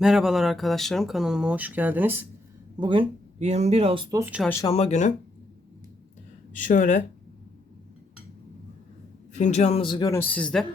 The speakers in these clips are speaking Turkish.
Merhabalar arkadaşlarım kanalıma hoş geldiniz. Bugün 21 Ağustos çarşamba günü. Şöyle fincanınızı görün sizde.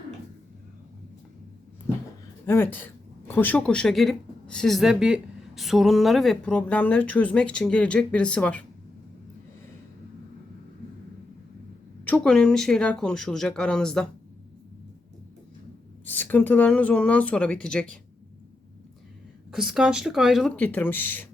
Evet koşa koşa gelip sizde bir sorunları ve problemleri çözmek için gelecek birisi var. Çok önemli şeyler konuşulacak aranızda. Sıkıntılarınız ondan sonra bitecek. Kıskançlık ayrılık getirmiş.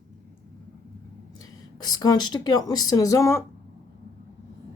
Kıskançlık yapmışsınız ama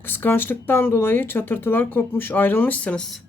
kıskançlıktan dolayı çatırtılar kopmuş, ayrılmışsınız.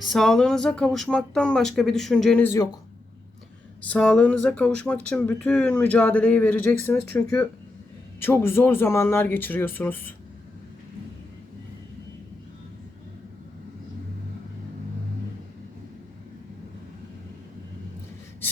Sağlığınıza kavuşmaktan başka bir düşünceniz yok. Sağlığınıza kavuşmak için bütün mücadeleyi vereceksiniz çünkü çok zor zamanlar geçiriyorsunuz.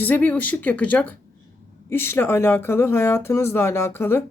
Size bir ışık yakacak, işle alakalı, hayatınızla alakalı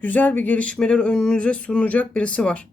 güzel bir gelişmeler önünüze sunacak birisi var.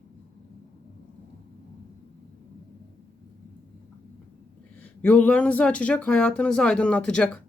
Yollarınızı açacak, hayatınızı aydınlatacak.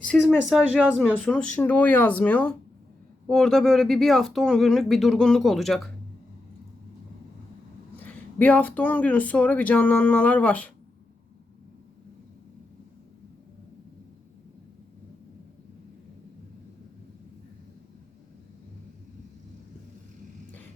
Siz mesaj yazmıyorsunuz, şimdi o yazmıyor. Orada böyle bir, bir hafta on günlük bir durgunluk olacak. Bir hafta 10 gün sonra bir canlanmalar var.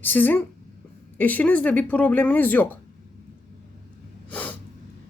Sizin eşinizle bir probleminiz yok.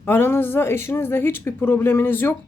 Aranızda eşinizle hiçbir probleminiz yok.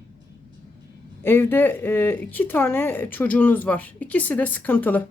Evde e, iki tane çocuğunuz var. İkisi de sıkıntılı.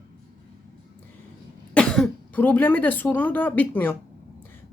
Problemi de sorunu da bitmiyor.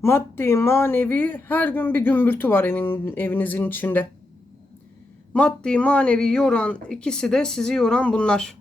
Maddi, manevi her gün bir gümbürtü var evin, evinizin içinde. Maddi, manevi yoran ikisi de sizi yoran bunlar.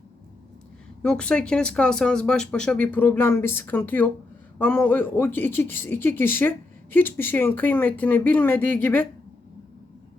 Yoksa ikiniz kalsanız baş başa bir problem, bir sıkıntı yok. Ama o, o iki, iki kişi hiçbir şeyin kıymetini bilmediği gibi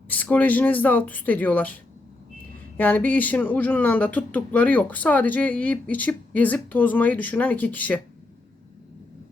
psikolojinizde alt üst ediyorlar. Yani bir işin ucundan da tuttukları yok. Sadece yiyip içip gezip tozmayı düşünen iki kişi.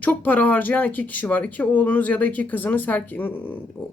Çok para harcayan iki kişi var. İki oğlunuz ya da iki kızınız. Her,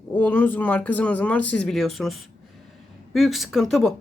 oğlunuz var, kızınız var. Siz biliyorsunuz. Büyük sıkıntı bu.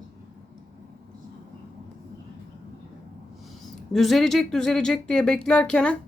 Düzelecek düzelecek diye beklerken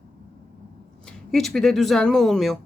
hiçbir de düzelme olmuyor.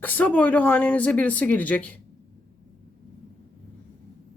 Kısa boylu hanenize birisi gelecek.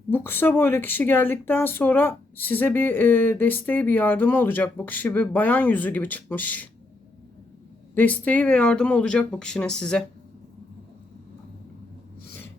Bu kısa boylu kişi geldikten sonra size bir e, desteği, bir yardımı olacak. Bu kişi bir bayan yüzü gibi çıkmış. Desteği ve yardımı olacak bu kişinin size.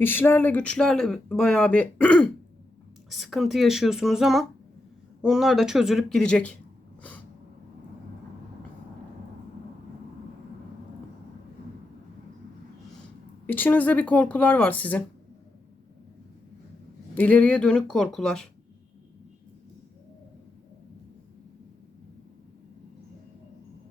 İşlerle, güçlerle bayağı bir sıkıntı yaşıyorsunuz ama onlar da çözülüp gidecek. İçinizde bir korkular var sizin. İleriye dönük korkular.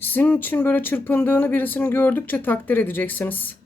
Sizin için böyle çırpındığını birisini gördükçe takdir edeceksiniz.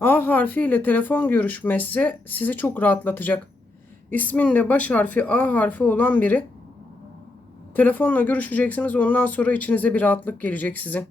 A harfi ile telefon görüşmesi sizi çok rahatlatacak. İsminde baş harfi A harfi olan biri telefonla görüşeceksiniz. Ondan sonra içinize bir rahatlık gelecek sizin.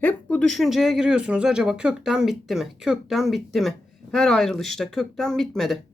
Hep bu düşünceye giriyorsunuz. Acaba kökten bitti mi? Kökten bitti mi? Her ayrılışta kökten bitmedi.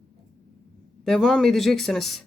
Devam edeceksiniz.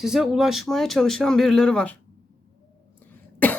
Size ulaşmaya çalışan birileri var.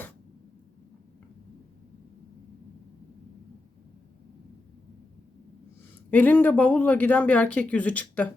Elinde bavulla giden bir erkek yüzü çıktı.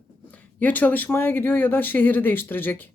Ya çalışmaya gidiyor ya da şehri değiştirecek.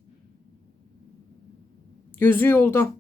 Gözü yolda.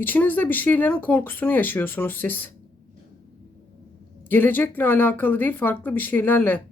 İçinizde bir şeylerin korkusunu yaşıyorsunuz siz. Gelecekle alakalı değil farklı bir şeylerle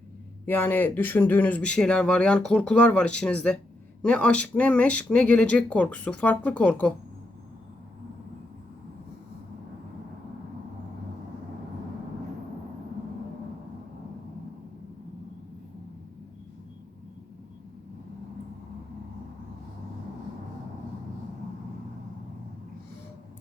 yani düşündüğünüz bir şeyler var. Yani korkular var içinizde. Ne aşk ne meşk ne gelecek korkusu. Farklı korku.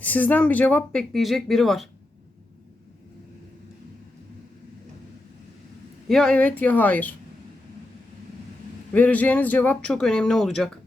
Sizden bir cevap bekleyecek biri var. Ya evet ya hayır. Vereceğiniz cevap çok önemli olacak.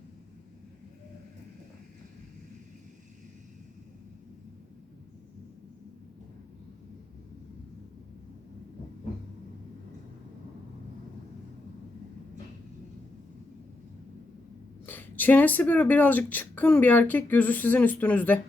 Çenesi böyle birazcık çıkkın bir erkek gözü sizin üstünüzde.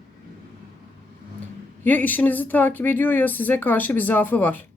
Ya işinizi takip ediyor ya size karşı bir zaafı var.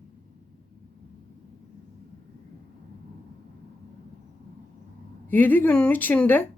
Yedi günün içinde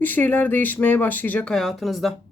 bir şeyler değişmeye başlayacak hayatınızda.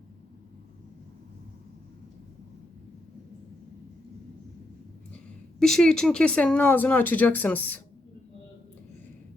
Bir şey için kesenin ağzını açacaksınız.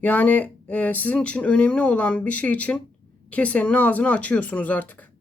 Yani e, sizin için önemli olan bir şey için kesenin ağzını açıyorsunuz artık.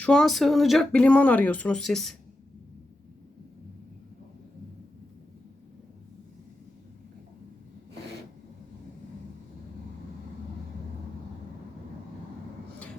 Şu an sığınacak bir liman arıyorsunuz siz.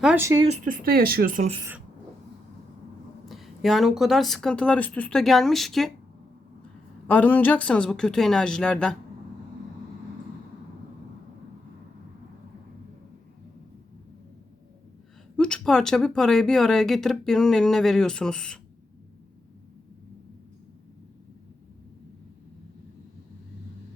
Her şeyi üst üste yaşıyorsunuz. Yani o kadar sıkıntılar üst üste gelmiş ki arınacaksınız bu kötü enerjilerden. Üç parça bir parayı bir araya getirip birinin eline veriyorsunuz.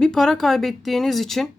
Bir para kaybettiğiniz için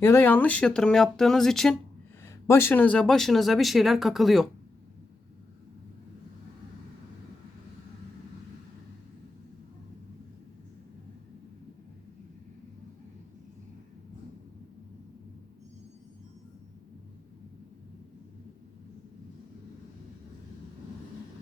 ya da yanlış yatırım yaptığınız için başınıza başınıza bir şeyler kakılıyor.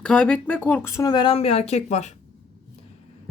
Kaybetme korkusunu veren bir erkek var.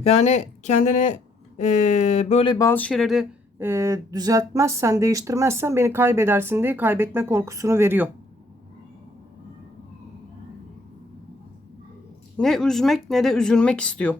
Yani kendini e, böyle bazı şeyleri e, düzeltmezsen, değiştirmezsen beni kaybedersin diye kaybetme korkusunu veriyor. Ne üzmek ne de üzülmek istiyor.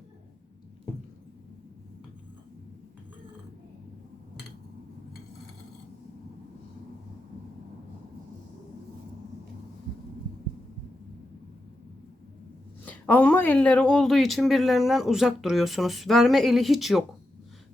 Alma elleri olduğu için birilerinden uzak duruyorsunuz. Verme eli hiç yok.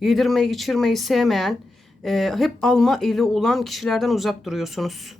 Yedirmeyi, içirmeyi sevmeyen, e, hep alma eli olan kişilerden uzak duruyorsunuz.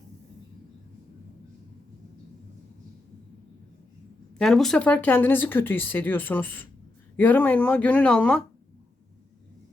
Yani bu sefer kendinizi kötü hissediyorsunuz. Yarım elma, gönül alma.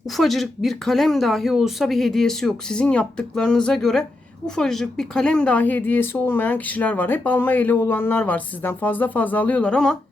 Ufacık bir kalem dahi olsa bir hediyesi yok. Sizin yaptıklarınıza göre ufacık bir kalem dahi hediyesi olmayan kişiler var. Hep alma eli olanlar var sizden. Fazla fazla alıyorlar ama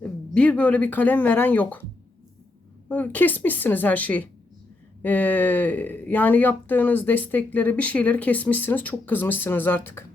bir böyle bir kalem veren yok. Kesmişsiniz her şeyi. Ee, yani yaptığınız destekleri bir şeyleri kesmişsiniz. Çok kızmışsınız artık.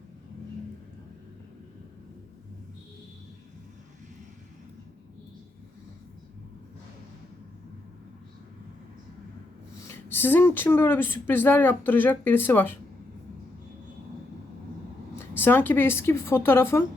Sizin için böyle bir sürprizler yaptıracak birisi var. Sanki bir eski bir fotoğrafın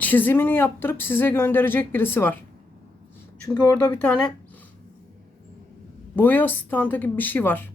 çizimini yaptırıp size gönderecek birisi var. Çünkü orada bir tane boya standı gibi bir şey var.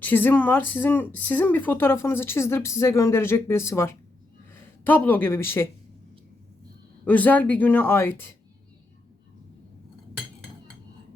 Çizim var. Sizin sizin bir fotoğrafınızı çizdirip size gönderecek birisi var. Tablo gibi bir şey. Özel bir güne ait.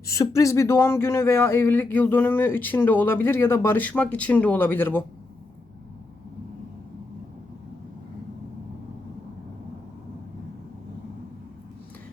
Sürpriz bir doğum günü veya evlilik yıl dönümü için de olabilir ya da barışmak için de olabilir bu.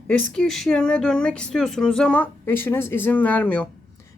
Eski iş yerine dönmek istiyorsunuz ama eşiniz izin vermiyor.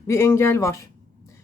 Bir engel var.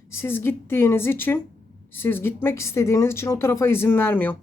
Siz gittiğiniz için, siz gitmek istediğiniz için o tarafa izin vermiyor.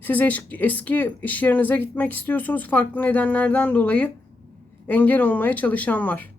Siz eski iş yerinize gitmek istiyorsunuz. Farklı nedenlerden dolayı engel olmaya çalışan var.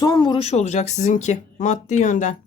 Son vuruş olacak sizinki maddi yönden.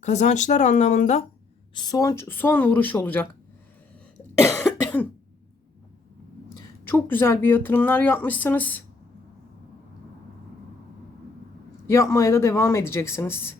Kazançlar anlamında son son vuruş olacak. Çok güzel bir yatırımlar yapmışsınız. Yapmaya da devam edeceksiniz.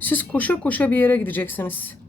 Siz koşa koşa bir yere gideceksiniz.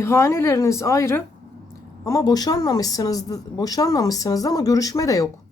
İhaneleriniz ayrı ama boşanmamışsınız boşanmamışsınız ama görüşme de yok.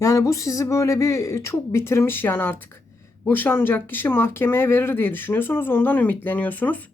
Yani bu sizi böyle bir çok bitirmiş yani artık. Boşanacak kişi mahkemeye verir diye düşünüyorsunuz. Ondan ümitleniyorsunuz.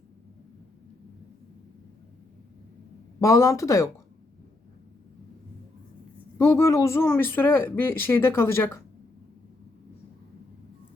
Bağlantı da yok. Bu böyle uzun bir süre bir şeyde kalacak.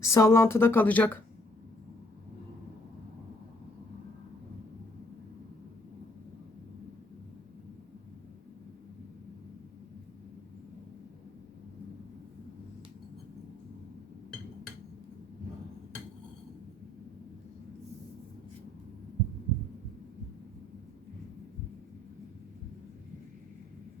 Sallantıda kalacak.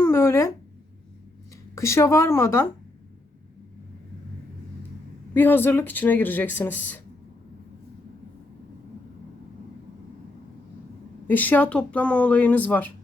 Tam böyle kışa varmadan bir hazırlık içine gireceksiniz. Eşya toplama olayınız var.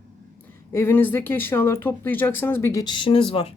Evinizdeki eşyaları toplayacaksınız. Bir geçişiniz var.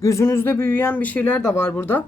Gözünüzde büyüyen bir şeyler de var burada.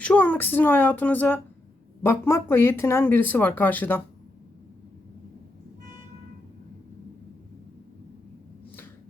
Şu anlık sizin hayatınıza bakmakla yetinen birisi var karşıdan.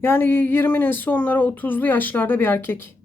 Yani 20'nin sonları 30'lu yaşlarda bir erkek.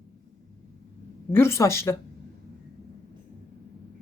Gür saçlı.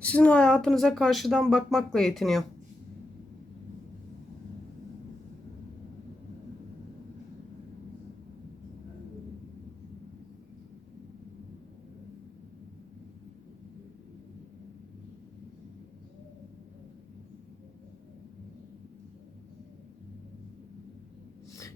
Sizin hayatınıza karşıdan bakmakla yetiniyor.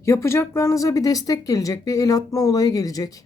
Yapacaklarınıza bir destek gelecek, bir el atma olayı gelecek.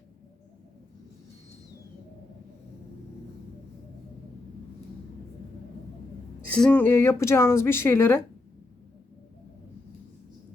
Sizin e, yapacağınız bir şeylere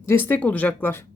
destek olacaklar.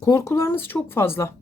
Korkularınız çok fazla.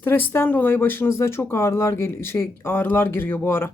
Stresten dolayı başınızda çok ağrılar gel şey ağrılar giriyor bu ara.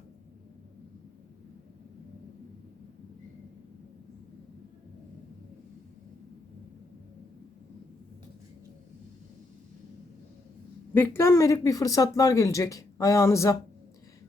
Beklenmedik bir fırsatlar gelecek ayağınıza.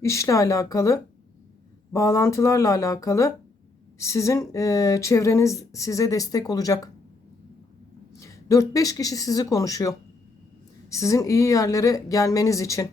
İşle alakalı, bağlantılarla alakalı sizin e, çevreniz size destek olacak. 4-5 kişi sizi konuşuyor. Sizin iyi yerlere gelmeniz için.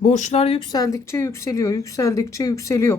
Borçlar yükseldikçe yükseliyor, yükseldikçe yükseliyor.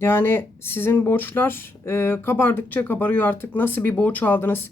Yani sizin borçlar e, kabardıkça kabarıyor artık. Nasıl bir borç aldınız?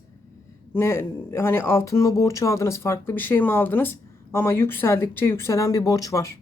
Ne hani altın mı borç aldınız, farklı bir şey mi aldınız? Ama yükseldikçe yükselen bir borç var.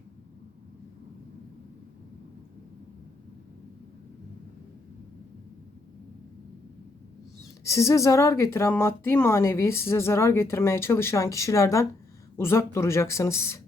Size zarar getiren maddi manevi size zarar getirmeye çalışan kişilerden uzak duracaksınız.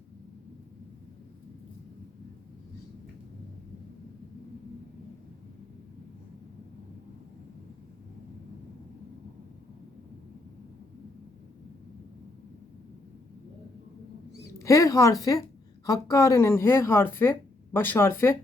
H harfi Hakkari'nin H harfi, baş harfi.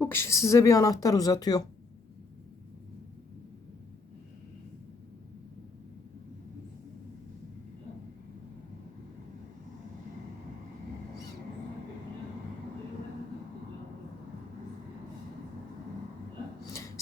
Bu kişi size bir anahtar uzatıyor.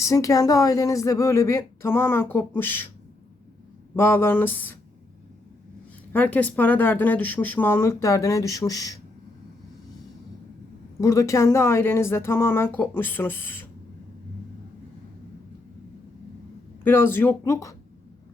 Sizin kendi ailenizle böyle bir tamamen kopmuş bağlarınız. Herkes para derdine düşmüş, mal mülk derdine düşmüş. Burada kendi ailenizle tamamen kopmuşsunuz. Biraz yokluk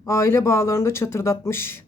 aile bağlarında çatırdatmış.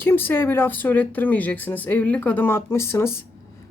Kimseye bir laf söylettirmeyeceksiniz. Evlilik adımı atmışsınız.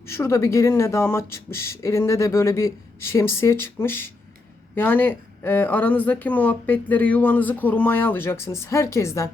Şurada bir gelinle damat çıkmış. Elinde de böyle bir şemsiye çıkmış. Yani e, aranızdaki muhabbetleri, yuvanızı korumaya alacaksınız. Herkesten.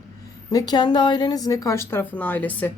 Ne kendi aileniz ne karşı tarafın ailesi.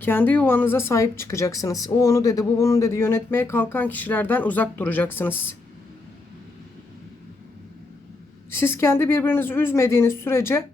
Kendi yuvanıza sahip çıkacaksınız. O onu dedi, bu bunu dedi. Yönetmeye kalkan kişilerden uzak duracaksınız. Siz kendi birbirinizi üzmediğiniz sürece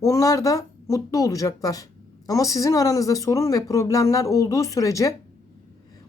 onlar da mutlu olacaklar. Ama sizin aranızda sorun ve problemler olduğu sürece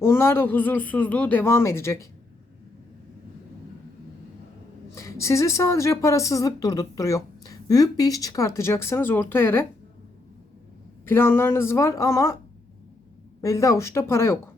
onlar da huzursuzluğu devam edecek. Sizi sadece parasızlık durdurtturuyor. Büyük bir iş çıkartacaksınız orta yere. Planlarınız var ama elde avuçta para yok.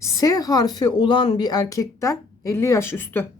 S harfi olan bir erkekten 50 yaş üstü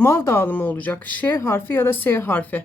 mal dağılımı olacak. Ş harfi ya da S harfi.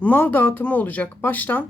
Mal dağıtımı olacak. Baştan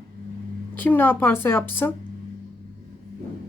kim ne yaparsa yapsın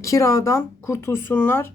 kiradan kurtulsunlar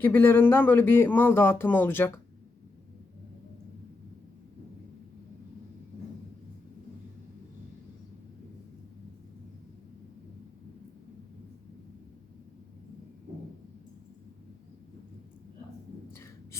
gibilerinden böyle bir mal dağıtımı olacak.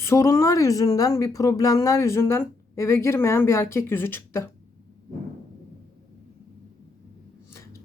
Sorunlar yüzünden, bir problemler yüzünden eve girmeyen bir erkek yüzü çıktı.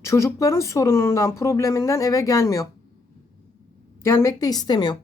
Çocukların sorunundan, probleminden eve gelmiyor. Gelmek de istemiyor.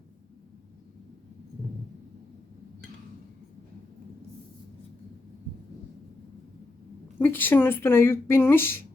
Bir kişinin üstüne yük binmiş.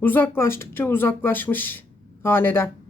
Uzaklaştıkça uzaklaşmış haneden.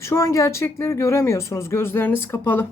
Şu an gerçekleri göremiyorsunuz. Gözleriniz kapalı.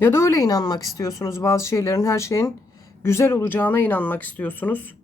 Ya da öyle inanmak istiyorsunuz. Bazı şeylerin her şeyin güzel olacağına inanmak istiyorsunuz.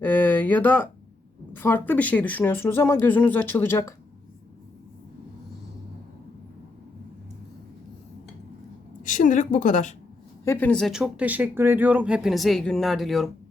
Ee, ya da farklı bir şey düşünüyorsunuz ama gözünüz açılacak. Şimdilik bu kadar. Hepinize çok teşekkür ediyorum. Hepinize iyi günler diliyorum.